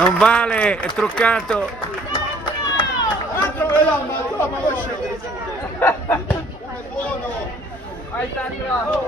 Non vale, è truccato. Tu? È buono. Vai Sandro!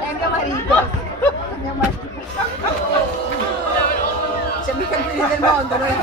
È mio marito. È mio marito. Siamo i campioni del mondo, noi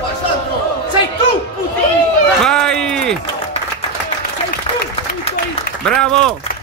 Vai, Sandro! Sei tu, Vai! Bravo!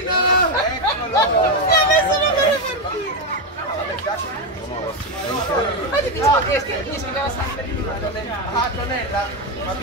Robertina! Eccolo! Ma ti dicevo che gli scriveva sempre prima. Ah, Antonella, ma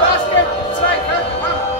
basket, strike, vamos!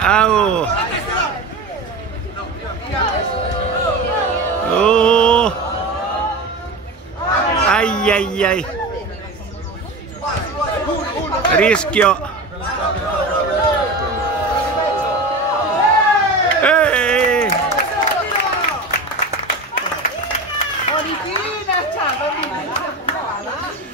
Au! Oh! Ai ai ai! Rischio!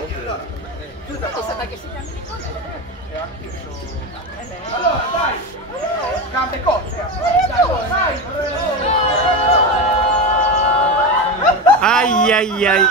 Chissà che si chiama Allora, dai! Gambe vai! Ai ai ai!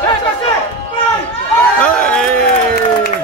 Vai, così! Vai! Ehi!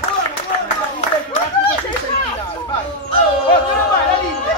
Buono, buono! Mi senti un attimo sei in finale, vai! Oh, te ne vai, la linea!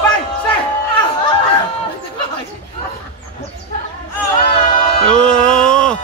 Vai, sei! Ah! Oh!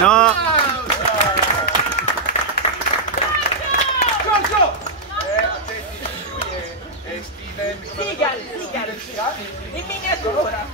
No! Giorgio! Eh, attenti, lui è, è Steven... Sigal, Sigal. In miniatura.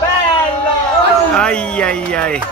Bello! Ai ai ai!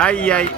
Ai ai!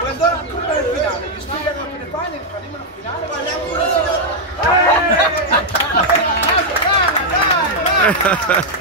Quando ancora nel